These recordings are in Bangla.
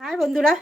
হ্যাঁ বন্ধুরা,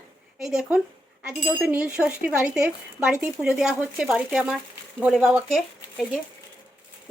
এই দেখুন, আজকে যেহেতু নীল ষষ্ঠী বাড়িতে, বাড়িতেই পুজো দেওয়া হচ্ছে বাড়িতে আমার ভোলে বাবাকে, এই যে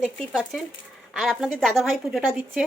দেখতেই পাচ্ছেন। আর আপনাদের দাদাভাই পুজোটা দিচ্ছে,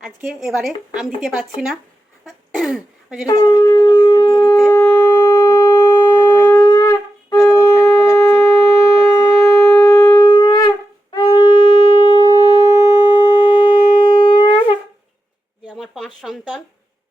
আজকে এবারে আমি দিতে পারছি না। ওই জন্য আমার পাঁচ সন্তান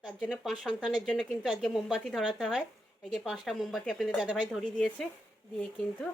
তার জন্য পাঁচ সন্তানের জন্য কিন্তু আজকে মোমবাতি ধরাতে হয়। এই যে পাঁচটা মোমবাতি আপনাদের দাদাভাই ধরিয়ে দিয়েছে, দিয়ে কিন্তু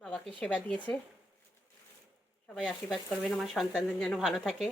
বাবাকে সেবা দিয়েছে। সবাই আশীর্বাদ করবেন, আমার সন্তানদের যেন ভালো থাকে।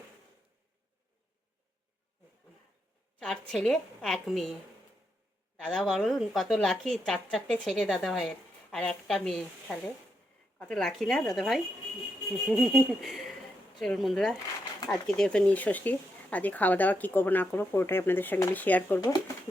চার ছেলে, এক মেয়ে। দাদা বলুন, কত লাখি চার চারটে ছেলে দাদা ভাইয়ের আর একটা মেয়ে তাহলে। কত লাখি না দাদা ভাই চলুন বন্ধুরা, আজকে যেহেতু নীলষষ্ঠী আজকে খাওয়া দাওয়া কী করব, না করব, পুরোটাই আপনাদের সঙ্গে আমি শেয়ার করব।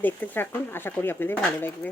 দেখতে থাকুন, আশা করি আপনাদের ভালো লাগবে।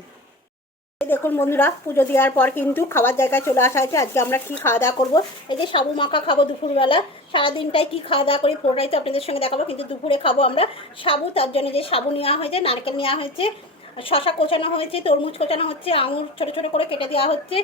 এই দেখুন বন্ধুরা, পুজো দেওয়ার পর কিন্তু খাওয়ার জায়গায় চলে আসা হয়েছে। আজকে আমরা কি খাওয়া দাওয়া করব? এই যে সাবু মাখা খাব দুপুরবেলা। সারাদিনটাই কি খাওয়া দাওয়া করি পুরোটাই তো আপনাদের সঙ্গে দেখাবো। কিন্তু দুপুরে খাব আমরা সাবু, তার জন্য যে সাবু নেওয়া হয়েছে, নারকেল নেওয়া হয়েছে, শশা কোচানো হয়েছে, তরমুজ কোচানো হচ্ছে, আঙুর ছোটো ছোটো করে কেটে দেওয়া হচ্ছে,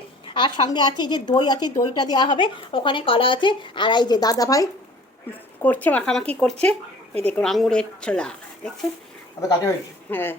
আর সঙ্গে আছে যে দই আছে, দইটা দেওয়া হবে, ওখানে কলা আছে, আর এই যে দাদা ভাই করছে, মাখামাখি করছে। এই দেখুন আঙুরের ছোলা দেখছেন? হ্যাঁ।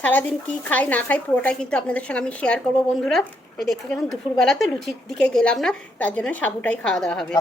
সারাদিন কি খাই না খাই পুরোটাই কিন্তু আপনাদের সঙ্গে আমি শেয়ার করব বন্ধুরা। এই দেখতে কেমন দুপুরবেলাতে লুচির দিকে গেলাম না তার জন্য সাবুটাই খাওয়া দাওয়া হবে।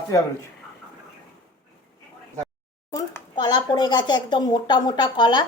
কলা পড়ে গেছে একদম মোটা মোটা কলা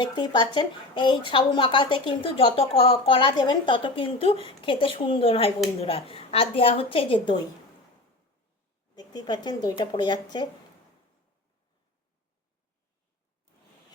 দেখতেই পাচ্ছেন। এই সাবু মাখাতে কিন্তু যত কলা দেবেন তত কিন্তু খেতে সুন্দর হয় বন্ধুরা। আর দেওয়া হচ্ছে এই যে দই। দেখতেই পাচ্ছেন দইটা পড়ে যাচ্ছে।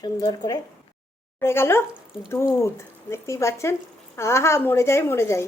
সুন্দর করে পড়ে গেল দুধ। দেখতেই পাচ্ছেন? আহা, মরে যাই মরে যাই।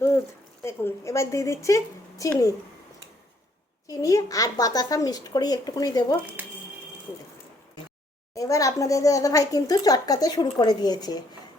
দুধ, দেখুন, এবার দিয়ে দিচ্ছি চিনি। চিনি আর বাতাসা মিক্সড করে একটুখানি দেবো। এবার আপনাদের দাদা ভাই কিন্তু চটকাতে শুরু করে দিয়েছে।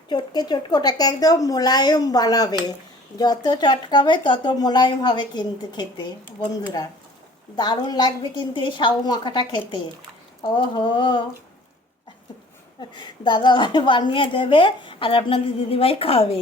চটকে চটকে ওটাকে একদম মোলায়েম বানাবে। যত চটকাবে তত মোলায়েম হবে কিন্তু খেতে, বন্ধুরা। দারুণ লাগবে কিন্তু এই সাবু মাখাটা খেতে। ওহো! দাদা ভাই বানিয়ে দেবে আর আপনাদের দিদিভাই খাবে।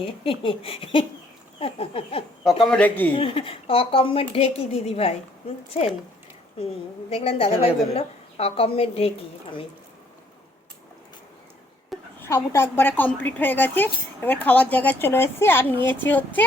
অকামে ঢেকি? অকম্মের ঢেকি দিদি ভাই বুঝছেন দেখলেন দাদা ভাই বলল অকম্মের ঢেকি আমি। সাবুটা একবারে কমপ্লিট হয়ে গেছে। এবার খাওয়ার জায়গায় চলে এসেছি আর নিয়েছি হচ্ছে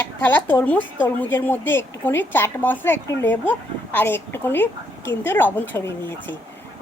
এক থালা তরমুজ। তরমুজের মধ্যে একটুখানি চাট মশলা একটু লেবু আর একটুখানি কিন্তু লবণ ছড়িয়ে নিয়েছি।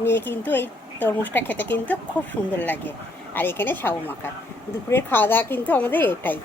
নিয়ে কিন্তু এই তরমুজটা খেতে কিন্তু খুব সুন্দর লাগে। আর এখানে সাবু মাখা দুপুরের খাওয়া দাওয়া কিন্তু আমাদের এটাই।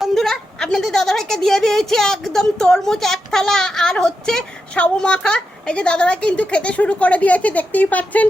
বন্ধুরা আপনাদের দাদাভাইকে দিয়ে দিয়েছি একদম তরমুজ এক থালা আর হচ্ছে সাবু মাখা। এই যে দাদাভাই কিন্তু খেতে শুরু করে দিয়েছে দেখতেই পাচ্ছেন।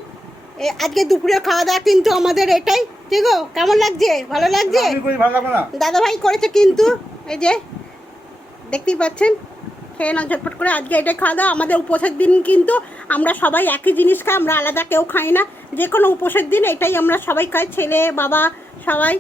আজকে দুপুরে খাওয়া দাওয়া কিন্তু আমাদের এটাই। ঠিক গো কেমন লাগছে? ভালো লাগছে? দাদাভাই করেছে কিন্তু এই যে দেখতেই পাচ্ছেন। খেয়ে নাও ঝটপট করে। আজকে এটাই খাওয়া দাওয়া আমাদের উপোসের দিন কিন্তু আমরা সবাই একই জিনিস খাই আমরা আলাদা কেউ খাই না। যে কোনো উপোসের দিন এটাই আমরা সবাই খাই ছেলে বাবা সবাই।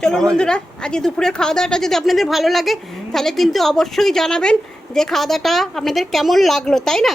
চলুন বন্ধুরা আজকে দুপুরের খাওয়া দাওয়াটা যদি আপনাদের ভালো লাগে তাহলে কিন্তু অবশ্যই জানাবেন যে খাওয়া দাওয়াটা আপনাদের কেমন লাগল তাই না?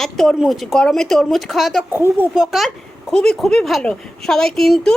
আর তরমুজ গরমে তরমুজ খাওয়া তো খুব উপকার খুবই খুবই ভালো। সবাই কিন্তু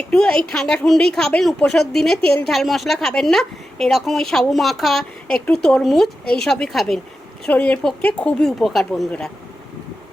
একটু এই ঠান্ডা ঠুন্ডি খাবেন উপসর দিনে তেল, ঝাল মশলা খাবেন না। এরকম ওই সাবু মাখা, একটু তরমুজ এইসবই খাবেন। শরীরের পক্ষে খুবই উপকার বন্ধুরা।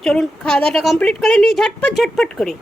চলুন, খাওয়া দাওয়াটা কমপ্লিট করে নিই, ঝটপট ঝটপট করে।